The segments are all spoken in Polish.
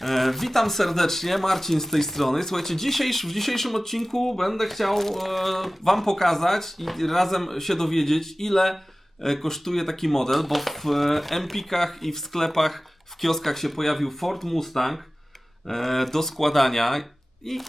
E, witam serdecznie, Marcin z tej strony. Słuchajcie, dzisiejsz, w dzisiejszym odcinku będę chciał e, Wam pokazać i razem się dowiedzieć, ile e, kosztuje taki model, bo w e, Empikach i w sklepach, w kioskach się pojawił Ford Mustang e, do składania i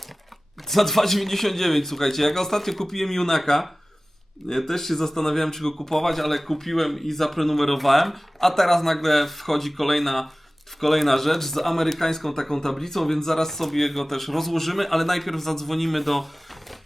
za 2,99 słuchajcie, jak ostatnio kupiłem Junaka, e, też się zastanawiałem, czy go kupować, ale kupiłem i zaprenumerowałem. A teraz nagle wchodzi kolejna, kolejna rzecz z amerykańską taką tablicą, więc zaraz sobie go też rozłożymy, ale najpierw zadzwonimy do.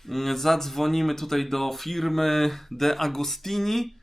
mm, Zadzwonimy tutaj do firmy De Agostini,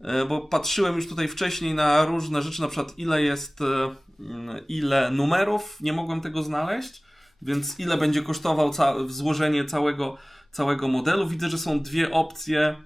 e, bo patrzyłem już tutaj wcześniej na różne rzeczy, na przykład ile jest, e, mm, ile numerów, nie mogłem tego znaleźć, więc ile będzie kosztował ca- złożenie całego, całego modelu. Widzę, że są dwie opcje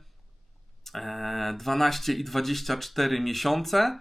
e, 12 i 24 miesiące.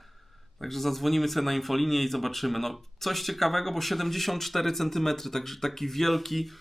Także zadzwonimy sobie na infolinię i zobaczymy. No, coś ciekawego, bo 74 cm, także taki wielki,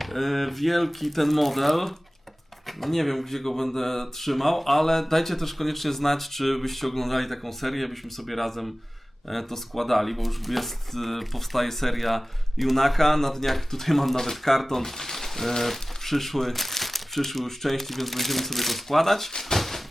e, wielki ten model. No, nie wiem, gdzie go będę trzymał, ale dajcie też koniecznie znać, czy byście oglądali taką serię, byśmy sobie razem e, to składali, bo już jest, e, powstaje seria Junaka. Na dniach tutaj mam nawet karton przyszły, przyszły już części, więc będziemy sobie to składać.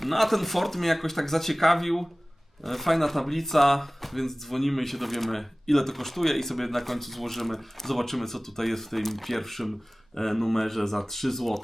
No a ten Ford mnie jakoś tak zaciekawił. E, Fajna tablica, więc dzwonimy i się dowiemy, ile to kosztuje, i sobie na końcu złożymy. Zobaczymy, co tutaj jest w tym pierwszym e, numerze za 3 zł.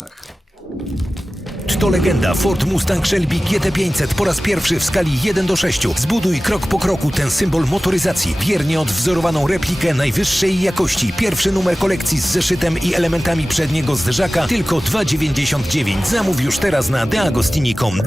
Czy to legenda Ford Mustang Shelby GT500 po raz pierwszy w skali 1 do 6? Zbuduj krok po kroku ten symbol motoryzacji. Wiernie odwzorowaną replikę najwyższej jakości. Pierwszy numer kolekcji z zeszytem i elementami przedniego zderzaka tylko 2,99. Zamów już teraz na deagostini.com.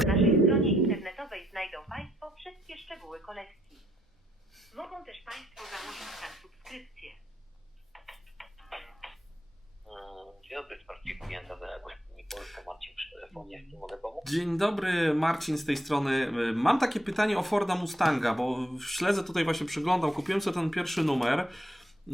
telefonie, mogę pomóc? Dzień dobry, Marcin z tej strony. Y, Mam takie pytanie o Forda Mustanga, bo śledzę tutaj właśnie, przeglądam, kupiłem sobie ten pierwszy numer,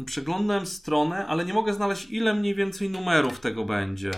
przeglądam stronę, ale nie mogę znaleźć ile mniej więcej numerów tego będzie.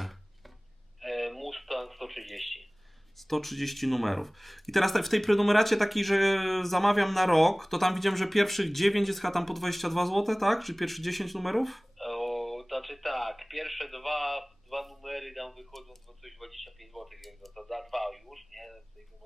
E, Mustang 130. 130 numerów. I teraz te- w tej prenumeracie takiej, że zamawiam na rok, to tam widziałem, że pierwszych 9 jest chyba tam po 22 zł, tak? Czy pierwsze 10 numerów? O, znaczy tak, pierwsze dwa, dwa numery tam wychodzą po coś 25 zł, więc no to za dwa już, nie?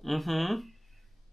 Mhm.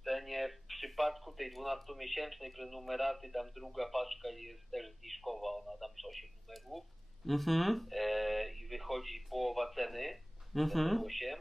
cenie. W przypadku tej 12-miesięcznej prenumeraty, tam druga paczka jest też zniżkowa, ona tam jest 8 numerów Mhm. e, i wychodzi połowa ceny, Mhm. 8.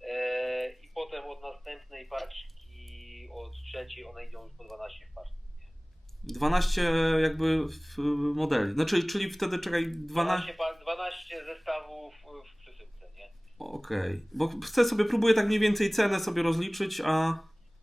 E, I potem od następnej paczki, od trzeciej, one idą już po 12 w paczce. Nie? 12 jakby w modeli. Znaczy, czyli wtedy czekaj 12. 12, pa- 12 zestawów w przesyłce, nie? Okej. Bo chcę sobie próbuję tak mniej więcej cenę sobie rozliczyć, a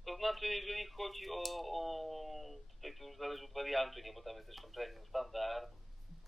To znaczy, jeżeli chodzi o, o tutaj to już zależy od wariantu, nie? Bo tam jest jeszcze premium standard.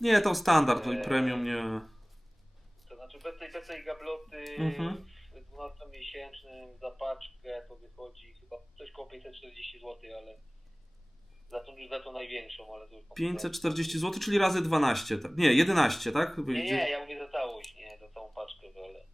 nie, to standard, to i premium nie. To znaczy bez tej, bez tej gabloty Mhm. w 12-miesięcznym za paczkę to wychodzi chyba coś koło 540 zł, ale za to, za to największą, ale to już 540 zł, czyli razy 12. Tak? Nie, 11, tak? Nie, nie, ja mówię za całość, nie, za całą paczkę, ale...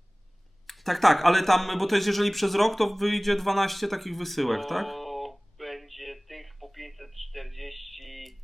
Tak, tak, ale tam, bo to jest jeżeli przez rok, to wyjdzie 12 takich wysyłek, tak? To będzie tych po 540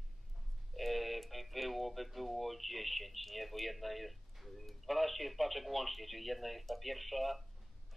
e, by było, by było 10, nie? Bo jedna jest. y, 12 jest paczek łącznie, czyli jedna jest ta pierwsza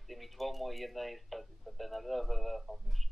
z tymi dwoma, i jedna jest ta, ta, ta, ta, ta, ta, ta, ta. No, tak można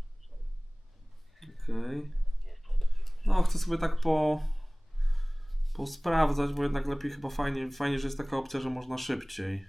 szybciej. No, chcę sobie tak po posprawdzać, bo jednak lepiej chyba fajnie, fajnie, że jest taka opcja, że można szybciej.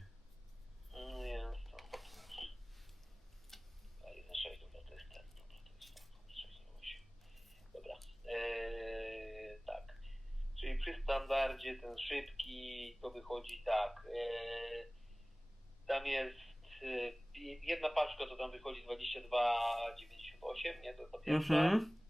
standardzie, ten szybki, to wychodzi tak. Eee, tam jest e, jedna paczka, to tam wychodzi 22,98, nie? To jest ta pierwsza. Mm -hmm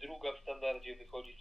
druga w standardzie wychodzi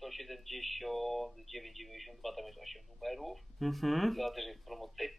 179,92, tam jest 8 numerów. Mhm. Ona też jest promocyjna.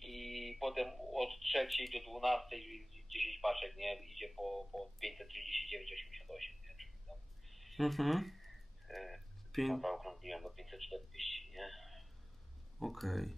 I potem od trzeciej do 12, czyli 10 paczek, nie? Idzie po, po 539,88, nie? Czyli tam Mhm. e, Pię- do 540, nie? Okej.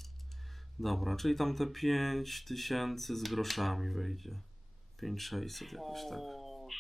Dobra, czyli tam te 5000 z groszami wyjdzie. 5600 jakoś tak.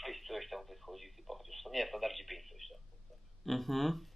U, 6 coś tam wychodzi chyba, chociaż to nie, w standardzie 5 coś tam. Mhm.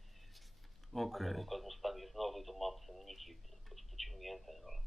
Okej. Bo akurat Mustang jest nowy, to mam cenniki po prostu ciągnięte, ale...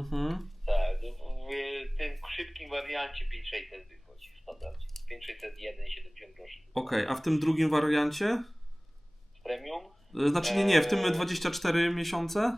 Mhm. Tak, w tym szybkim wariancie 5600 wychodzi w standardzie. 5601, 70 groszy. Okej, a w tym drugim wariancie? Premium E, Znaczy nie, nie, w tym Eee. 24 miesiące?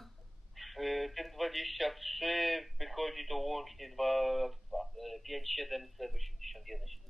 w tym 23 wychodzi to łącznie 2, 2 5781,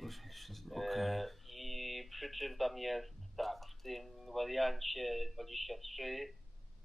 70. Okej. E, I przy czym tam jest tak, w tym wariancie 23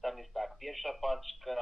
tam jest tak, pierwsza paczka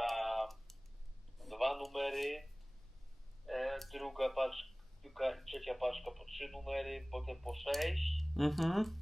dwa numery, e, druga paczka, druga, trzecia paczka po trzy numery, potem po sześć Mhm.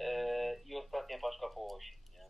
e, i ostatnia paczka po 8, nie?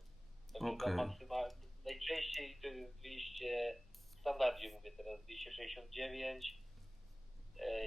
Także Okej. tam maksymalnie, najczęściej to jest 200, w standardzie mówię teraz 269, e,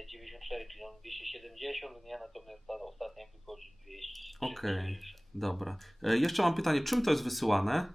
94, czyli on 270, nie? Natomiast ta ostatnia wychodzi 200. Okej. Dobra. E, Jeszcze mam pytanie, czym to jest wysyłane?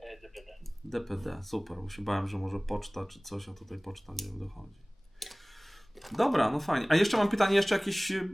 E, DPD. DPD, super, bałem, że może poczta czy coś, a tutaj poczta nie dochodzi. Dobra, no fajnie. A jeszcze mam pytanie, jeszcze jakieś, y,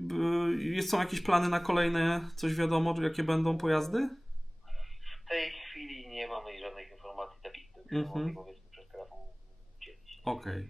jest, są jakieś plany na kolejne, coś wiadomo, jakie będą pojazdy? W tej chwili nie mamy żadnych informacji takich, których Mhm. mogli powiedzmy przez telefon udzielić. Okej.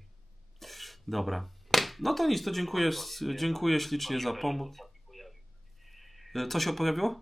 Dobra. No to nic, to dziękuję, dziękuję ślicznie za pomoc. E, Co się pojawiło?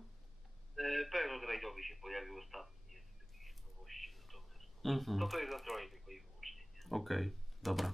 E, Peugeot rajdowy się pojawił ostatnio, nie jest takich nowości, natomiast Mhm. to to jest stronie tylko i wyłącznie. nie? Okej, dobra.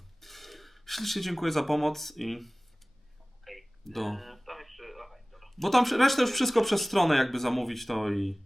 Ślicznie dziękuję za pomoc i Okej. do... E, Tam jeszcze, aha, dobra. Bo tam resztę już wszystko przez stronę jakby zamówić to i,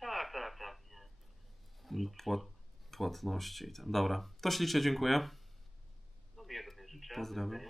Tak, tak, tak, nie. płat, płatności i tam. Dobra, to ślicznie dziękuję. Pozdrawiam.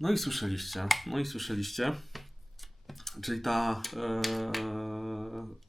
No i słyszeliście, no i słyszeliście. Czyli ta, e,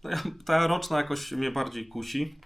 ta, ta roczna jakoś mnie bardziej kusi.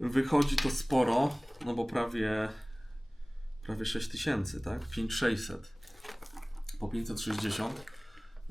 Wychodzi to sporo, no bo prawie, prawie 6000, tak? 5600 po 560.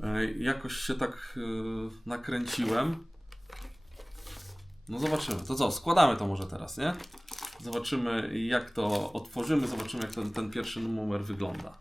E, jakoś się tak e, nakręciłem. No zobaczymy. To co, składamy to może teraz, nie? Zobaczymy jak to otworzymy, zobaczymy jak ten, ten pierwszy numer wygląda.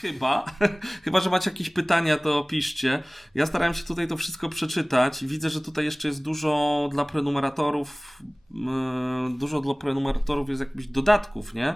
Chyba. Chyba, że macie jakieś pytania, to piszcie. Ja starałem się tutaj to wszystko przeczytać. Widzę, że tutaj jeszcze jest dużo dla prenumeratorów. Dużo dla prenumeratorów jest jakichś dodatków, nie?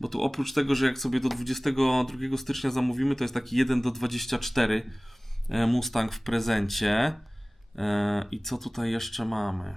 Bo tu oprócz tego, że jak sobie do 22 stycznia zamówimy, to jest taki 1 do 24 e, Mustang w prezencie. E, I co tutaj jeszcze mamy?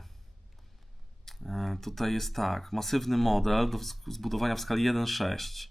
E, Tutaj jest tak, masywny model do zbudowania w skali 1.6.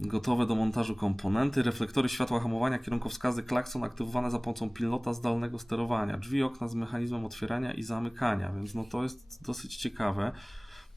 Gotowe do montażu komponenty, reflektory światła hamowania, kierunkowskazy, klakson aktywowane za pomocą pilota zdalnego sterowania, drzwi, okna z mechanizmem otwierania i zamykania, więc no to jest dosyć ciekawe.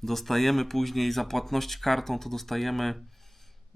Dostajemy później za płatność kartą, to dostajemy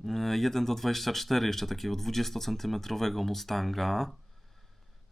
e, 1 do 24 jeszcze takiego 20 cm Mustanga.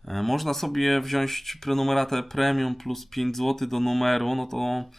E, Można sobie wziąć prenumeratę premium plus 5 zł do numeru, no to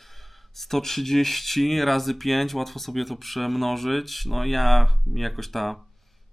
130 razy 5, łatwo sobie to przemnożyć. No ja jakoś ta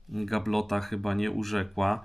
gablota chyba nie urzekła.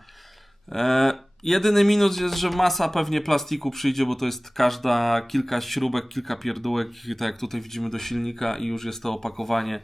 E, jedyny minus jest, że masa pewnie plastiku przyjdzie, bo to jest każda kilka śrubek, kilka pierdółek, tak jak tutaj widzimy do silnika i już jest to opakowanie,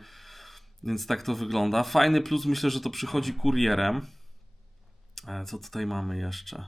więc tak to wygląda. Fajny plus myślę, że to przychodzi kurierem. E, co tutaj mamy jeszcze?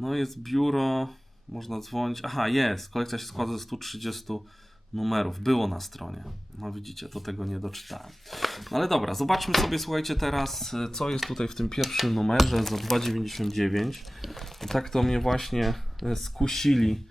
No jest biuro, można dzwonić. Aha, jest. Kolekcja się składa ze 130 numerów. Było na stronie. No widzicie, to tego nie doczytałem. No ale dobra, zobaczmy sobie, słuchajcie, teraz, y, co jest tutaj w tym pierwszym numerze za 2,99. I tak to mnie właśnie y, skusili,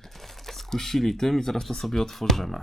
skusili tym i zaraz to sobie otworzymy.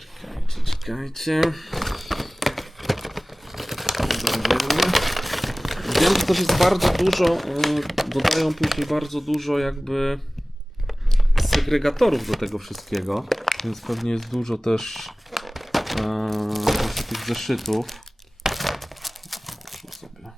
Czekajcie, czekajcie. Dobra, Że też jest bardzo dużo, y, dodają później bardzo dużo jakby segregatorów do tego wszystkiego, więc pewnie jest dużo też e, tych zeszytów. Muszę sobie...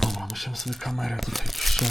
Dobra, musimy sobie kamerę tutaj prze,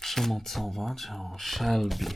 przemocować. O, Shelby.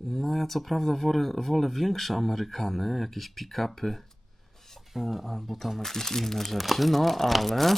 No ja co prawda wolę, wolę większe Amerykany, jakieś pick-upy albo tam jakieś inne rzeczy, no ale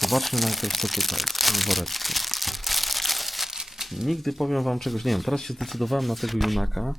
zobaczmy najpierw co tutaj w woreczku. Nigdy powiem wam czegoś, nie wiem, teraz się zdecydowałem na tego junaka.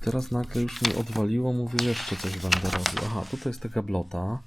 Teraz nagle już mi odwaliło, mówię jeszcze coś będę robił. Aha, tutaj jest taka blota.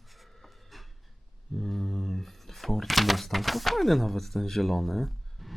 Mm. Ford Mustang. To fajny nawet ten zielony.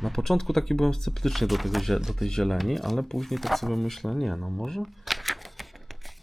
Na początku taki byłem sceptyczny do, tego, do tej zieleni, ale później tak sobie myślę, nie no może...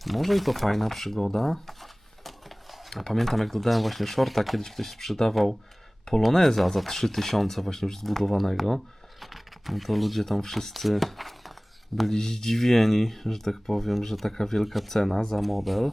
Może i to fajna przygoda. A pamiętam jak dodałem właśnie shorta, kiedyś ktoś sprzedawał Poloneza za 3000 właśnie już zbudowanego. No to ludzie tam wszyscy byli zdziwieni, że tak powiem, że taka wielka cena za model.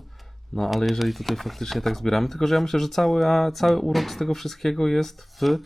No ale jeżeli tutaj faktycznie tak zbieramy, tylko że ja myślę, że cały, a, cały urok z tego wszystkiego jest w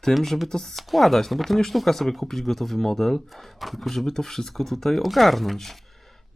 tym, żeby to składać. No bo to nie sztuka sobie kupić gotowy model, tylko żeby to wszystko tutaj ogarnąć.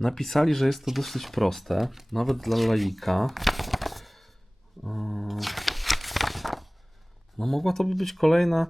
Napisali, że jest to dosyć proste, nawet dla laika. Eee, No mogła to by być kolejna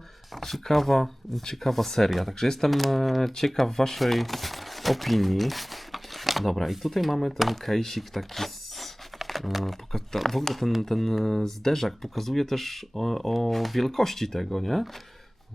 ciekawa, ciekawa seria. Także jestem e, ciekaw waszej opinii. Dobra, i tutaj mamy ten case'ik taki z, e, w ogóle ten, ten zderzak pokazuje też o, o wielkości tego, nie?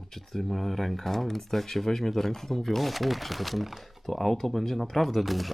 Czy tutaj moja ręka, więc to jak się weźmie do ręki, to mówię, o kurczę, to, ten, to auto będzie naprawdę duże.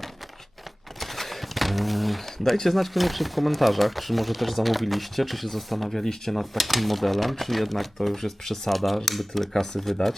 E, Dajcie znać koniecznie w komentarzach, czy może też zamówiliście, czy się zastanawialiście nad takim modelem, czy jednak to już jest przesada, żeby tyle kasy wydać.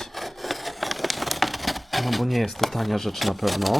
No bo nie jest to tania rzecz na pewno.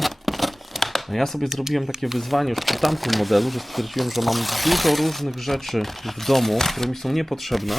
No ja sobie zrobiłem takie wyzwanie już przy tamtym modelu, że stwierdziłem, że mam dużo różnych rzeczy w domu, które mi są niepotrzebne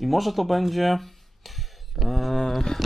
i może to będzie...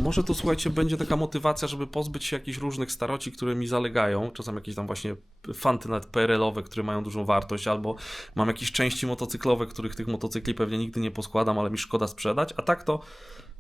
Może to słuchajcie, będzie taka motywacja, żeby pozbyć się jakichś różnych staroci, które mi zalegają. Czasem jakieś tam właśnie fanty nawet PRL-owe, które mają dużą wartość, albo mam jakieś części motocyklowe, których tych motocykli pewnie nigdy nie poskładam, ale mi szkoda sprzedać. A tak to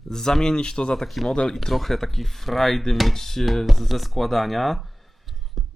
zamienić to za taki model i trochę takiej frajdy mieć e, ze składania.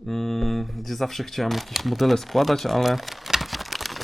Mm, Gdzie zawsze chciałem jakieś modele składać, ale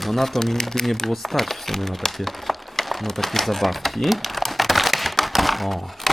no na to mi nigdy nie było stać w sumie na takie, na takie zabawki. O.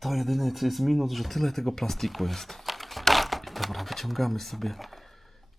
To jedyny to jest minus, że tyle tego plastiku jest. Dobra, wyciągamy sobie.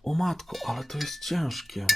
O matko, ale to jest ciężkie.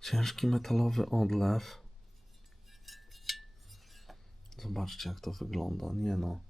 Ciężki metalowy odlew. Zobaczcie jak to wygląda. Nie no.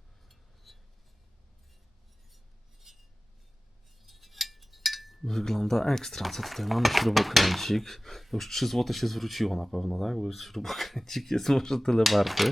Wygląda ekstra. Co tutaj mamy? Śrubokręcik. Już 3 zł się zwróciło na pewno, tak? Bo śrubokręcik jest może tyle warty.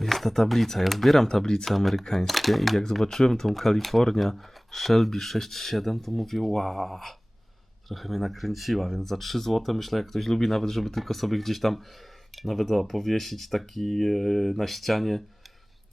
To jest ta tablica. Ja zbieram tablice amerykańskie i jak zobaczyłem tą California Shelby 6.7 to mówię wow. Trochę mnie nakręciła, więc za 3 zł myślę, jak ktoś lubi nawet, żeby tylko sobie gdzieś tam nawet o, powiesić taki e, na ścianie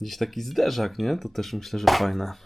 gdzieś taki zderzak, nie? To też myślę, że fajna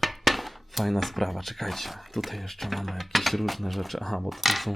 fajna sprawa. Czekajcie, tutaj jeszcze mamy jakieś różne rzeczy. Aha, bo tutaj są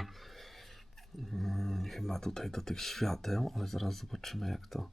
mm, chyba tutaj do tych świateł, ale zaraz zobaczymy jak to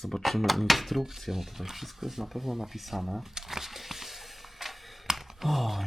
zobaczymy instrukcję, bo tutaj wszystko jest na pewno napisane. Oj.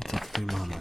I co tutaj mamy?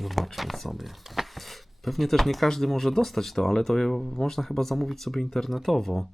Zobaczmy sobie. Pewnie też nie każdy może dostać to, ale to można chyba zamówić sobie internetowo.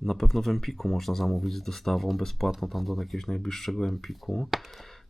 Na pewno w Empiku można zamówić z dostawą bezpłatną tam do jakiegoś najbliższego Empiku.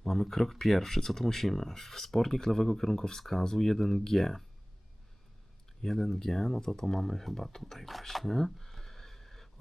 Mamy krok pierwszy. Co to musimy? Wspornik lewego kierunkowskazu 1G. 1G, no to to mamy chyba tutaj właśnie.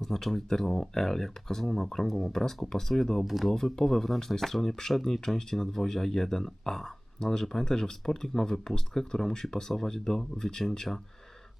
Oznaczony literą L. Jak pokazano na okrągłym obrazku, pasuje do obudowy po wewnętrznej stronie przedniej części nadwozia 1A. Należy pamiętać, że wspornik ma wypustkę, która musi pasować do wycięcia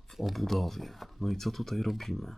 w obudowie. No i co tutaj robimy?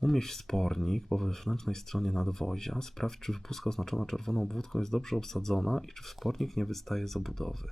Umieść wspornik po wewnętrznej stronie nadwozia. Sprawdź, czy wypustka oznaczona czerwoną obwódką jest dobrze obsadzona i czy wspornik nie wystaje z obudowy.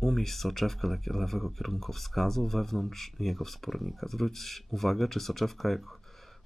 Umieść soczewkę le- lewego kierunkowskazu wewnątrz jego wspornika. Zwróć uwagę, czy soczewka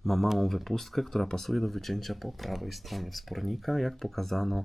ma małą wypustkę, która pasuje do wycięcia po prawej stronie wspornika, jak pokazano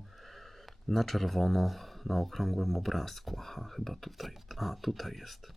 na czerwono na okrągłym obrazku. Aha, chyba tutaj. A, tutaj jest.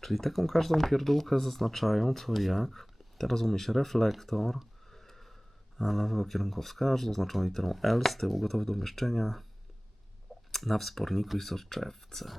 Czyli taką każdą pierdółkę zaznaczają, co jak. Teraz umieść reflektor a lewego kierunkowskazu oznaczony literą L z tyłu, gotowy do umieszczenia na wsporniku i soczewce.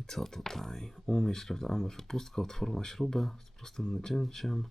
I co tutaj? Umieść mamy wypustkę otworu na śrubę z prostym nacięciem.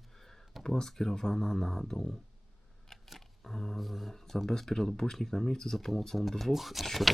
Była skierowana na dół. Zabezpiecz odbuźnik na miejscu za pomocą dwóch śrub.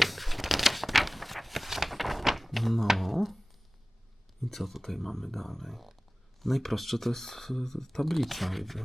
No. I co tutaj mamy dalej? Najprostsze to jest y, tablica. jakby.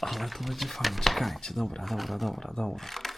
Ale to będzie fajnie. Czekajcie, dobra, dobra, dobra, dobra.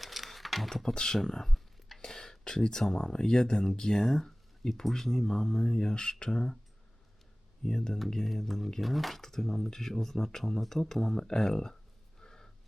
No to patrzymy. Czyli co mamy? 1G i później mamy jeszcze 1G, 1G. Czy tutaj mamy gdzieś oznaczone to? Tu mamy L.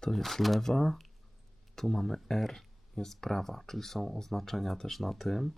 To jest lewa. Tu mamy R. Jest prawa. Czyli są oznaczenia też na tym.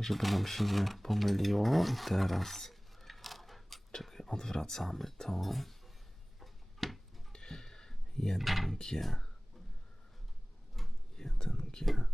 Żeby nam się nie pomyliło. I teraz czekaj, odwracamy to. 1G. 1G.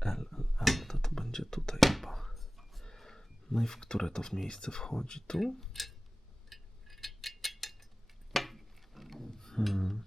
L, L, L, to to będzie tutaj chyba. No i w które to w miejsce wchodzi? Tu? Hmm.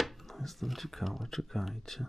No jestem ciekawy, czekajcie.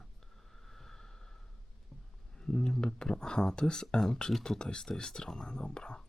Niby pro... Aha, to jest L, czyli tutaj z tej strony, dobra.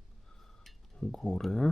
Góry.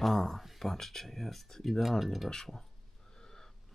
A, patrzcie, jest. Idealnie weszło.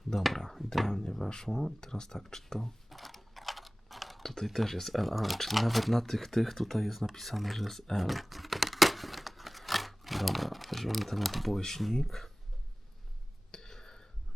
Dobra, idealnie weszło. I teraz tak, czy to. Tutaj też jest L, a, czyli nawet na tych, tych tutaj jest napisane, że jest L. Dobra, weźmiemy ten odbłyśnik.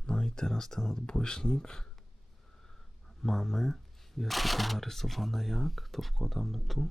No i teraz ten odbłyśnik mamy. Jest tutaj narysowane jak. To wkładamy tu.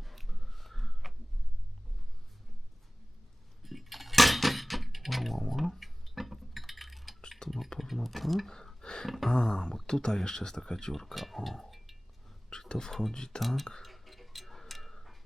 Ła, ła. Czy to na pewno tak? A, bo tutaj jeszcze jest taka dziurka. O. Czy to wchodzi tak?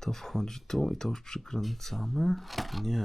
To wchodzi tu i to już przykręcamy? Nie.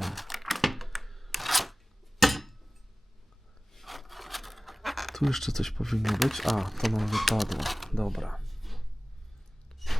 Tu jeszcze coś powinno być. A, to nam wypadło. Dobra.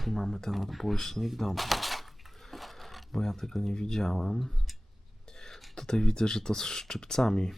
I mamy ten odbłyśnik. Dobra. Bo ja tego nie widziałem. Tutaj widzę, że to z szczypcami.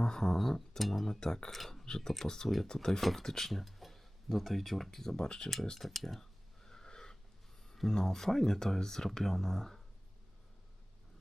Aha, to mamy tak, że to pasuje tutaj faktycznie do tej dziurki. Zobaczcie, że jest takie. No, fajnie to jest zrobione.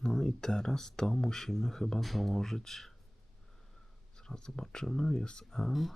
No i teraz to musimy chyba założyć. Zaraz zobaczymy. Jest L.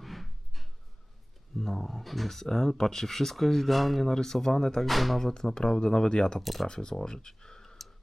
No, jest L. Patrzcie, wszystko jest idealnie narysowane, tak że nawet naprawdę, nawet ja to potrafię złożyć.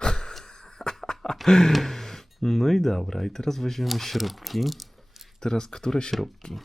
No i dobra, i teraz weźmiemy śrubki. Teraz które śrubki?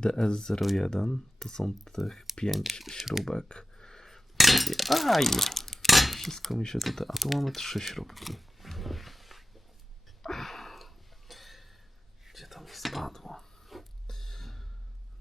DS01 to są tych 5 śrubek. Aj! Wszystko mi się tutaj. A tu mamy trzy śrubki. Gdzie to mi spadło?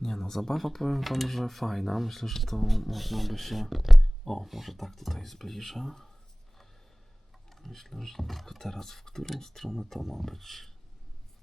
Nie no, zabawa powiem wam, że fajna. Myślę, że to można by się. O, może tak tutaj zbliżę. Myślę, że tylko teraz w którą stronę to ma być.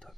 Tak.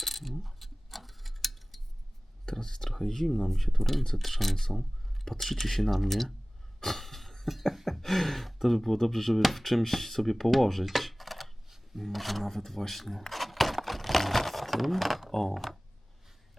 Tu. Teraz jest trochę zimno, mi się tu ręce trzęsą. Patrzycie się na mnie. to by było dobrze, żeby w czymś sobie położyć. Może nawet właśnie w tym. O,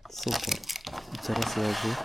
super. I teraz leży,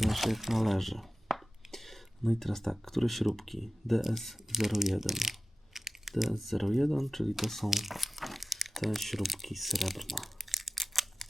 znaczy jak należy. No i teraz tak, które śrubki? DS01. DS01, czyli to są te śrubki srebrne.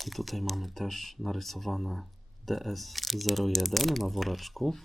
I tutaj mamy też narysowane DS01 na woreczku.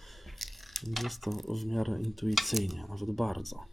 Jest to w miarę intuicyjnie, nawet bardzo.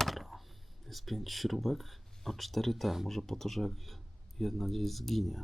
Dobra. Jest 5 śrubek, a 4 te. Może po to, że jak jedna gdzieś zginie.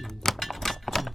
Dobra,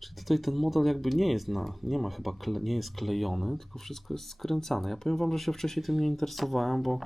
Czyli tutaj ten model jakby nie jest na, nie ma chyba, kle, nie jest klejony, tylko wszystko jest skręcane. Ja powiem wam, że się wcześniej tym nie interesowałem, bo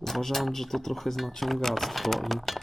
uważałem, że to trochę jest naciągactwo i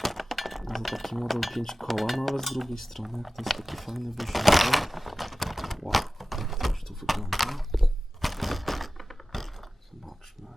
za taki model 5 koła, no ale z drugiej strony, jak to jest taki fajny wysiłek. Wow, jak to już tu wygląda. Zobaczmy.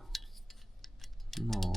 No.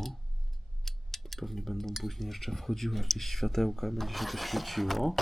Pewnie będą później jeszcze wchodziły jakieś światełka, będzie się to świeciło.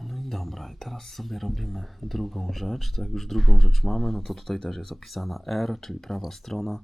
No i dobra, i teraz sobie robimy drugą rzecz. To jak już drugą rzecz mamy, no to tutaj też jest opisana R, czyli prawa strona.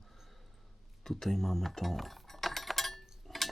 Tutaj mamy tą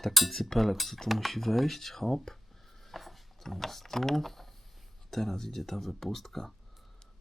taki cypelek, co tu musi wejść. Hop. To jest tu. Teraz idzie ta wypustka,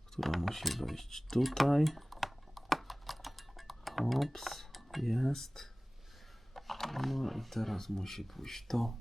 która musi wejść tutaj. Hops, jest. No i teraz musi pójść to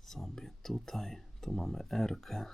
sobie tutaj, Tu mamy R-kę.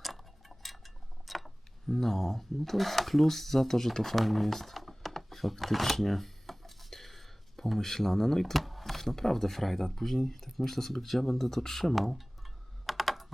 No, no to jest plus za to, że to fajnie jest faktycznie pomyślane. No i to naprawdę frajda. Później tak myślę sobie, gdzie ja będę to trzymał.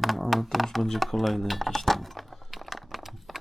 No ale to już będzie kolejny jakiś tam.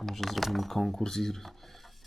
Może zrobimy konkurs i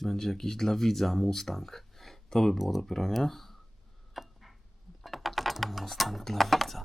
będzie jakiś dla widza Mustang. To by było dopiero, nie? Mustang dla widza.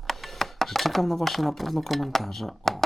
Że czekam na wasze na pewno komentarze. O.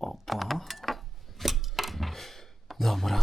Opa. Dobra,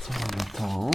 co mamy to?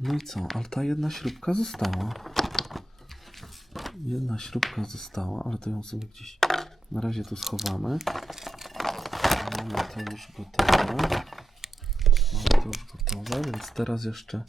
No i co? Ale ta jedna śrubka została. Jedna śrubka została, ale to ją sobie gdzieś na razie tu schowamy. Mamy to już gotowe. Mamy to już gotowe, więc teraz jeszcze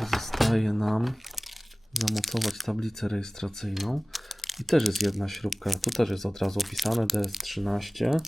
pozostaje nam zamontować tablicę rejestracyjną. I też jest jedna śrubka. Tu też jest od razu opisane DS13.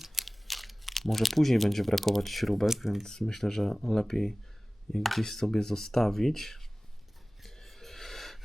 Może później będzie brakować śrubek, więc myślę, że lepiej je gdzieś sobie zostawić.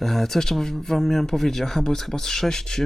E, Co jeszcze wam miałem powiedzieć? Aha, bo jest chyba z 6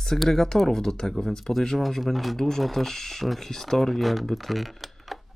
segregatorów do tego, więc podejrzewam, że będzie dużo też e, historii jakby tej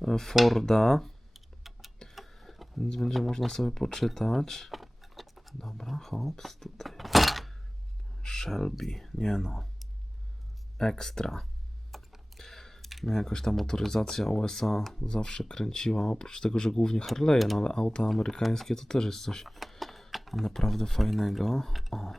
e, Forda. Więc będzie można sobie poczytać. Dobra, hops, tutaj. Shelby, nie no. Ekstra. Mnie jakoś ta motoryzacja USA zawsze kręciła, oprócz tego, że głównie Harley'e, no ale auta amerykańskie to też jest coś naprawdę fajnego. O.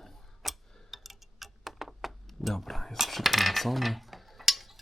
Dobra, jest przykręcone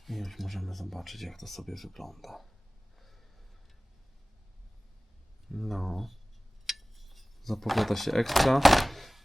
i już możemy zobaczyć, jak to sobie wygląda. No. Zapowiada się ekstra.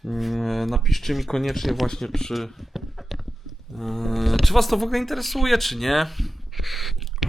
Mm, Napiszcie mi koniecznie właśnie, czy. yy, Czy Was to w ogóle interesuje, czy nie?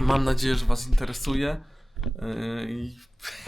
Mam nadzieję, że Was interesuje. Yy, I,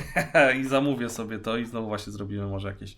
I zamówię sobie to i znowu właśnie zrobimy może jakieś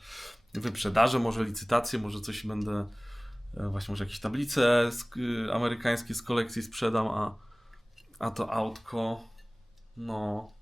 wyprzedaże, może licytacje, może coś będę. e, Właśnie może jakieś tablice amerykańskie z kolekcji sprzedam, a, a to autko. No.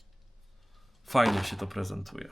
Fajnie się to prezentuje.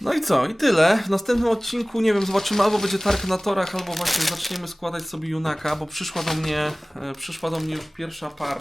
No i co? I tyle. W następnym odcinku, nie wiem, zobaczymy albo będzie targ na torach, albo właśnie zaczniemy składać sobie Junaka, bo przyszła do mnie, e, przyszła do mnie już pierwsza par,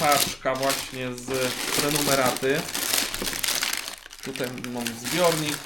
paczka właśnie z prenumeraty. Tutaj mam zbiornik,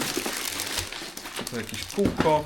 tutaj jakieś kółko,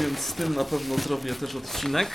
więc z tym na pewno zrobię też odcinek.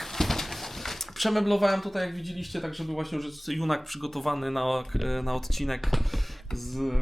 Przemeblowałem tutaj, jak widzieliście, tak żeby właśnie już jest Junak przygotowany na, na odcinek z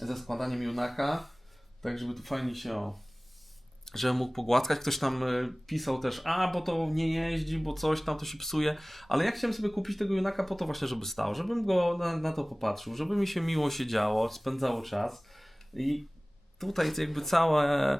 ze składaniem Junaka, tak żeby tu fajnie się o, żeby mógł pogłaskać. Ktoś tam y, pisał też, a bo to nie jeździ, bo coś tam to się psuje, ale ja chciałem sobie kupić tego Junaka po to właśnie, żeby stał, żebym go na, na to popatrzył, żeby mi się miło siedziało, spędzało czas. I tutaj jakby całe,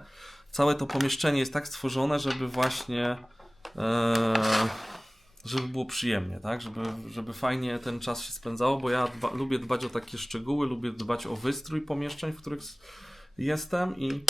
całe to pomieszczenie jest tak stworzone, żeby właśnie e, żeby było przyjemnie, tak? Żeby, żeby fajnie ten czas się spędzało, bo ja dba, lubię dbać o takie szczegóły, lubię dbać o wystrój pomieszczeń, w których jestem i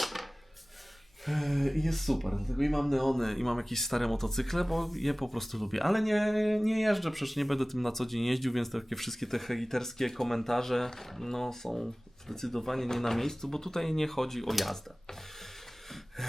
e, i jest super. Dlatego i mam neony, i mam jakieś stare motocykle, bo je po prostu lubię. Ale nie, nie jeżdżę, przecież nie będę tym na co dzień jeździł, więc takie wszystkie te hejterskie komentarze no, są zdecydowanie nie na miejscu, bo tutaj nie chodzi o jazdę.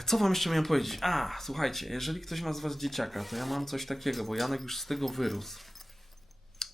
Co wam jeszcze miałem powiedzieć? A, słuchajcie, jeżeli ktoś ma z was dzieciaka, to ja mam coś takiego, bo Janek już z tego wyrósł.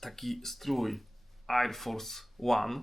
Taki strój Air Force One.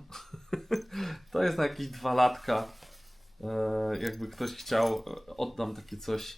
to jest na jakieś dwa latka. E, jakby ktoś chciał, e, oddam takie coś,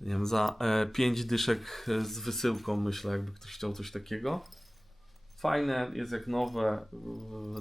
nie wiem, za e, pięć dyszek z wysyłką, myślę, jakby ktoś chciał coś takiego. Fajne, jest jak nowe,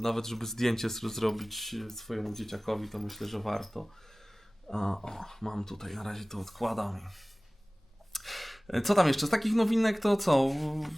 nawet żeby zdjęcie zrobić swojemu dzieciakowi, to myślę, że warto. O, mam tutaj, na razie to odkładam. E, Co tam jeszcze? Z takich nowinek to co?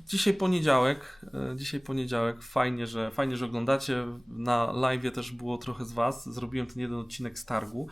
Dzisiaj poniedziałek. e, Dzisiaj poniedziałek. Fajnie, że, fajnie, że oglądacie. Na live też było trochę z Was. Zrobiłem ten jeden odcinek z targu.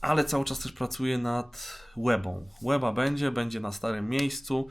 Ale cały czas też pracuję nad webą. Weba będzie, będzie na starym miejscu.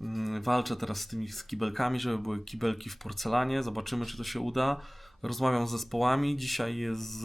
Mm, Walczę teraz z tymi z kibelkami, żeby były kibelki w porcelanie. Zobaczymy, czy to się uda. Rozmawiam z zespołami. Dzisiaj jest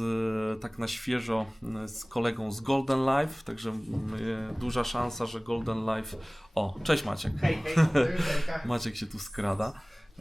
e, tak na świeżo e, z kolegą z Golden Life, także mm, e, duża szansa, że Golden Life. O, cześć Maciek. Hej, hej. Maciek się tu skrada.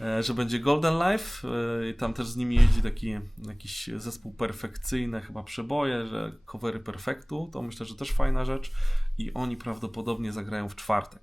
e, że będzie Golden Life e, i tam też z nimi jeździ taki jakiś zespół perfekcyjny, chyba przeboje, że covery perfektu, to myślę, że też fajna rzecz i oni prawdopodobnie zagrają w czwartek.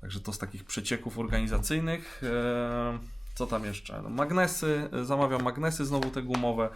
Także to z takich przecieków organizacyjnych. Co tam jeszcze? No, magnesy, e, zamawiam magnesy znowu te gumowe.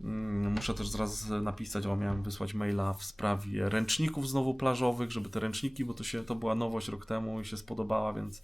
Mm, Muszę też zaraz napisać, bo miałem wysłać maila w sprawie ręczników znowu plażowych, żeby te ręczniki, bo to się to była nowość rok temu i się spodobała, więc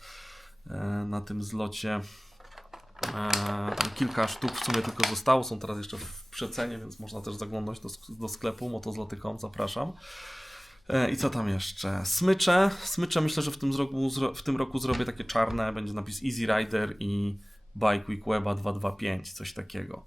e, na tym zlocie e, kilka sztuk w sumie tylko zostało, są teraz jeszcze w przecenie, więc można też zaglądać do, do sklepu motozloty.com, zapraszam. E, I co tam jeszcze? Smycze. Smycze myślę, że w tym, roku, w tym roku zrobię takie czarne. Będzie napis Easy Rider i Bike Week Weba 225, coś takiego.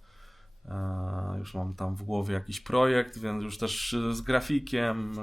E, Już mam tam w głowie jakiś projekt, więc już też e, z grafikiem.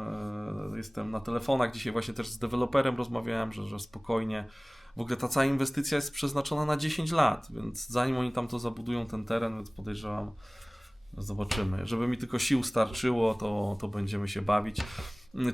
Jestem na telefonach. Dzisiaj właśnie też z deweloperem rozmawiałem, że, że spokojnie. W ogóle ta cała inwestycja jest przeznaczona na 10 lat, więc zanim oni tam to zabudują ten teren, więc podejrzewam, zobaczymy. Żeby mi tylko sił starczyło, to, to będziemy się bawić.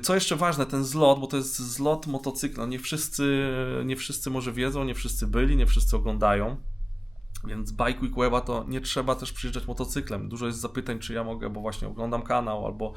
Co jeszcze ważne, ten zlot, bo to jest zlot motocykla. Nie wszyscy, nie wszyscy może wiedzą, nie wszyscy byli, nie wszyscy oglądają. Więc Bike Week Weba to nie trzeba też przyjeżdżać motocyklem. Dużo jest zapytań, czy ja mogę, bo właśnie oglądam kanał albo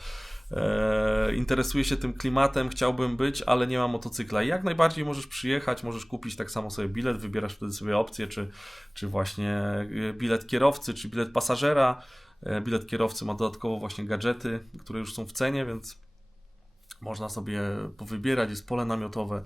e, interesuję się tym klimatem, chciałbym być, ale nie mam motocykla. Jak najbardziej możesz przyjechać, możesz kupić tak samo sobie bilet, wybierasz wtedy sobie opcję, czy, czy właśnie e, bilet kierowcy, czy bilet pasażera. E, Bilet kierowcy ma dodatkowo właśnie gadżety, które już są w cenie, więc można sobie powybierać, jest pole namiotowe.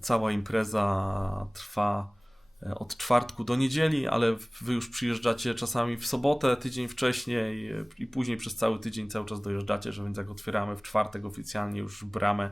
Cała impreza trwa e, od czwartku do niedzieli, ale wy już przyjeżdżacie czasami w sobotę, tydzień wcześniej i później przez cały tydzień cały czas dojeżdżacie, że więc jak otwieramy w czwartek oficjalnie już bramę,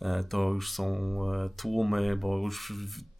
e, to już są e, tłumy, bo już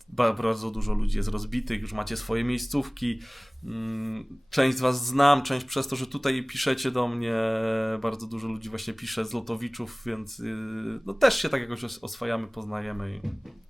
bardzo dużo ludzi jest rozbitych, już macie swoje miejscówki. Mm, Część z Was znam, część przez to, że tutaj piszecie do mnie, bardzo dużo ludzi właśnie pisze z Lotowiczów, więc yy, no też się tak jakoś os- oswajamy, poznajemy i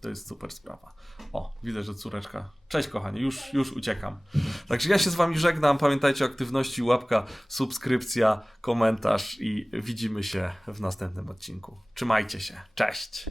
to jest super sprawa. O, widzę, że córeczka. Cześć kochani, już, już uciekam. Także ja się z Wami żegnam, pamiętajcie o aktywności, łapka, subskrypcja, komentarz i widzimy się w następnym odcinku. Trzymajcie się, cześć!